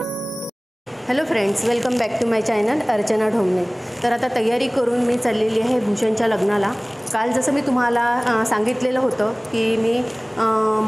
Hello friends welcome back to my channel Archana Dhomane तर आता तयारी करून मी चाललेली आहे भूषणच्या लग्नाला. काल जसं मी तुम्हाला सांगितलेलं होतं की मी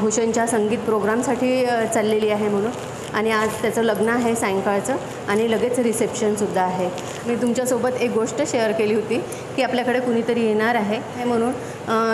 भूषणच्या संगीत प्रोग्रामसाठी चाललेली आहे म्हणून. आणि आज त्याचं लग्न आहे सायंकाळचं आणि लगेच रिसेप्शनसुद्धा आहे. मी तुमच्यासोबत एक गोष्ट शेअर केली होती की आपल्याकडे कुणीतरी येणार आहे. हे म्हणून?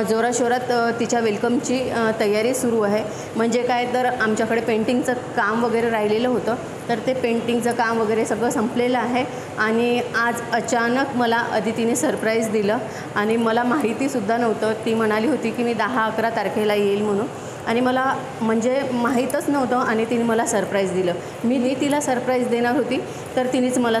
जोराशोरात तिच्या वेलकमची तयारी सुरू आहे. म्हणजे काय तर आमच्याकडे पेंटिंगचं काम वगैरे राहिलेलं होतं. तर ते पेंटिंगचं काम वगैरे सगळं संपलेलं आहे. आणि आज अचानक मला अदितीने सरप्राईज दिलं. आणि मला माहितीसुद्धा नव्हतं. ती म्हणाली होती की मी दहा अकरा तारखेला येईल म्हणून. आणि मला म्हणजे माहीतच नव्हतं आणि तिने मला सरप्राईज दिलं. मी नी तिला सरप्राईज देणार होती तर तिनेच मला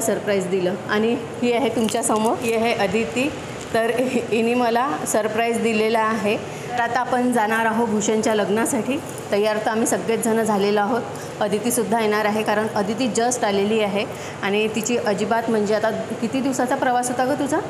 सरप्राईज दिलं. आणि ही आहे तुमच्यासमोर ही आहे अदिती. तर हिने मला सरप्राईज दिलेला आहे. तर आता आपण जाणार आहोत भूषणच्या लग्नासाठी. तयार तर आम्ही सगळेच जण झालेलो आहोत. अदितीसुद्धा येणार आहे कारण अदिती जस्ट आलेली आहे. आणि तिची अजिबात म्हणजे आता किती दिवसाचा प्रवास होता ग तुझा?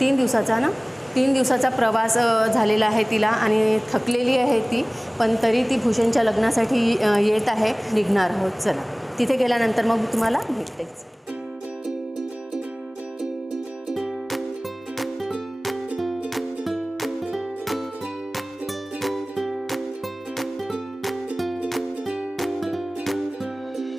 तीन दिवसाचा ना? तीन दिवसाचा प्रवास झालेला आहे तिला आणि थकलेली आहे ती पण तरी ती भूषणच्या लग्नासाठी येत आहे. निघणार आहोत चला. तिथे गेल्यानंतर मग तुम्हाला भेटतेच.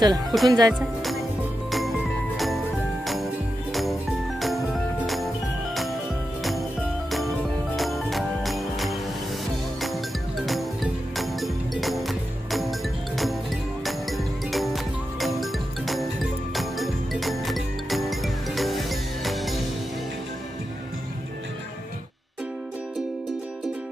चला कुठून जायचं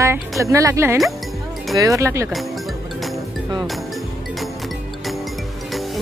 हाय लग्न लागलं आहे ना? वेळेवर लागलं का? हो का?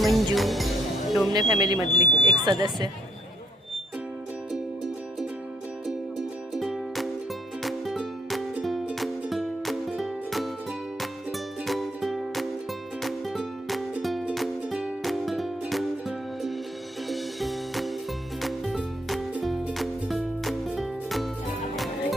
मंजू डोमणे फॅमिलीमधली एक सदस्य.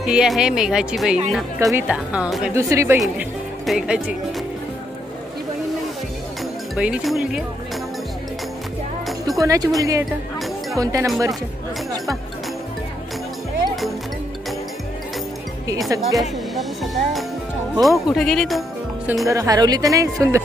ही आहे मेघाची बहीण. ना कविता. हा दुसरी बहीण. मेघाची. बहिणीची मुलगी आहे? तू कोणाची मुलगी आहे तर कोणत्या नंबरची? पा. ही सगळ्या हो कुठे गेली तो? सुंदर हरवली तर नाही? सुंदर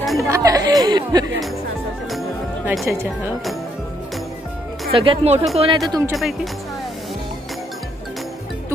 अच्छा अच्छा हो सगळ्यात मोठं कोण आहे तर तुमच्यापैकी?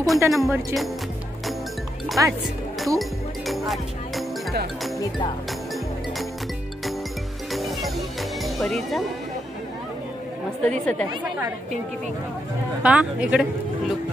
तू कोणत्या नंबरची? पाच. तू? परीचा मस्त दिसत आहे. पिंकी पिंकी पा इकडे. लुक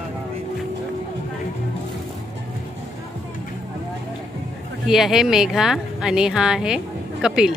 ही आहे मेघा आणि हा आहे कपिल.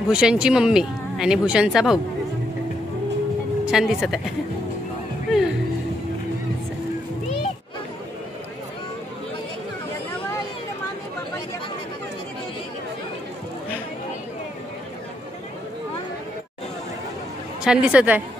भूषणची मम्मी आणि भूषणचा भाऊ. छान दिसत आहे. छान दिसत आहे.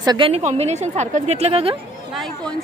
सगळ्यांनी कॉम्बिनेशन सारखंच घेतलं का ग?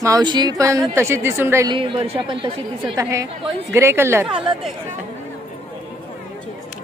मावशी पण तशीच दिसून राहिली वर्षा पण तशीच दिसत आहे. ग्रे कलर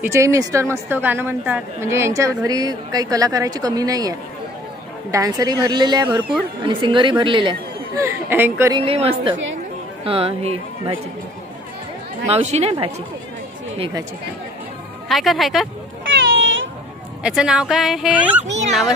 तिचेही मिस्टर मस्त गाणं म्हणतात. म्हणजे यांच्या घरी काही कलाकाराची कमी नाही आहे डान्सरही भरलेले आहे भरपूर आणि सिंगरही भरलेले आहे. अँकरिंगही मस्त. हां ही भाजी. मावशी नाही भाजी? मेघाची. हाय कर हाय कर. याचं नाव काय आहे? नाव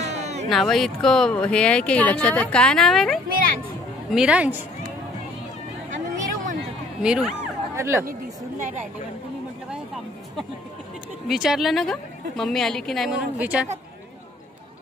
नाव इतकं हे आहे की लक्षात. काय नाव आहे रे? मिरांज. मिरांज. आम्ही मिरू म्हणतो. मिरू. ठरलं. दिसून नाही राहिले पण तुम्ही म्हटलं बाय काम विचारलं ना ग? मम्मी आली की नाही म्हणून? विचार.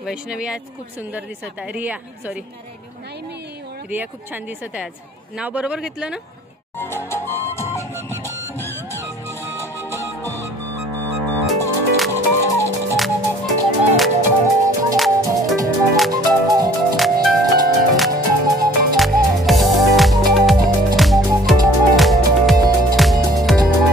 वैष्णवी आज खूप सुंदर दिसत आहे. रिया सॉरी रिया खूप छान दिसत आहे आज. नाव बरोबर घेतलं ना?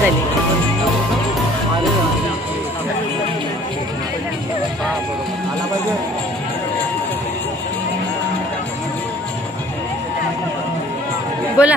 हा आली बोला.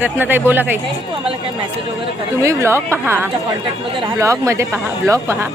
रत्नाताई बोला काही. तू आम्हाला काय मेसेज वगैरे कर तुम्ही ब्लॉग पहा. कॉन्टॅक्टमध्ये राहा. ब्लॉगमध्ये पहा. ब्लॉग पहा.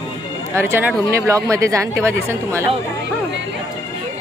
अर्चना ढोमणे ब्लॉगमध्ये जाण तेव्हा दिसन तुम्हाला.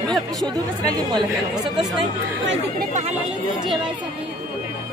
मी आपली शोधूनच राहिली मला दिसतच नाही. पण तिकडे पाहायला आले की जेवायचं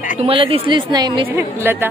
नाही तुम्हाला दिसलीच नाही मी. लता.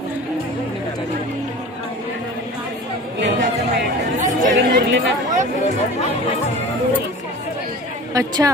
मुरली ना. अच्छा.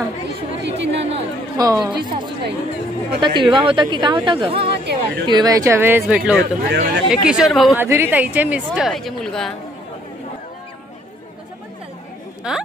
हो. होता तिळवा होता की काय होता ग? हा तिळवायच्या वेळेस भेटलो होतो. हे किशोर भाऊ माधुरी ताईचे मिस्टर. मुलगा? हा?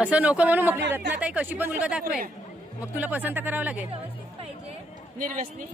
असं नको म्हणून मग रत्नाताई कशी पण मुलगा दाखवेल. मग तुला पसंत करावं लागेल. निर्व्यसनी.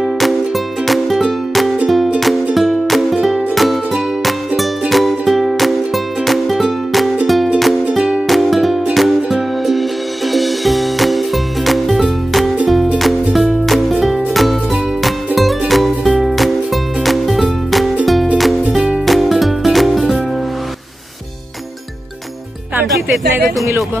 येत नाही ग तुम्ही लोक. का?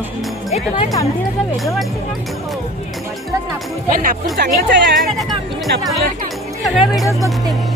नागपूर चांगलंच आहे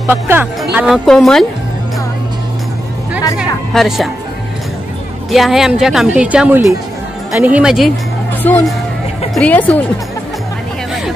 पक्का? कोमल? हर्षा. हर्षा. या आहे आमच्या कामठीच्या मुली. आणि ही माझी सून. प्रिय सून.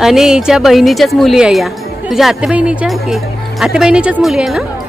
आणि हिच्या बहिणीच्याच मुली आहे या. तुझ्या आते बहिणीच्या की? आते बहिणीच्याच मुली आहे ना?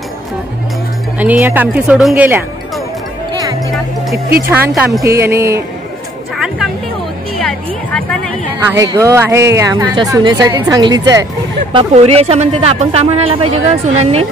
आणि या कामठी सोडून गेल्या. इतकी छान कामठी आणि छान कामटी होती आधी आता नाही आहे. ग आहे. आमच्या सुनेसाठी चांगलीच आहे. बा पोरी अशा म्हणते तर आपण का म्हणायला पाहिजे ग सुनांनी?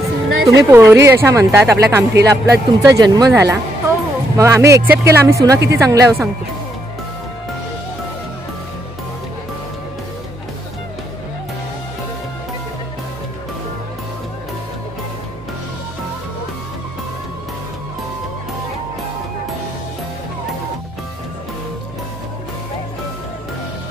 तुम्ही पोरी अशा म्हणतात आपल्या कामठीला आपला तुमचा जन्म झाला. हो हो. मग आम्ही एक्सेप्ट केला आम्ही सुना किती चांगल्या आहे हो सांगतो.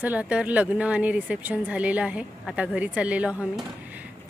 चला तर लग्न आणि रिसेप्शन झालेलं आहे. आता घरी चाललेलो आहो मी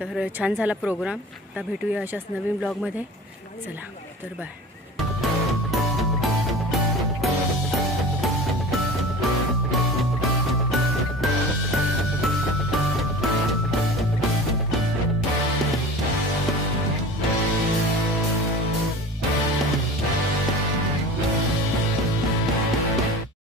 तर छान झाला प्रोग्राम. आता भेटूया अशाच नवीन ब्लॉगमध्ये. चला तर बाय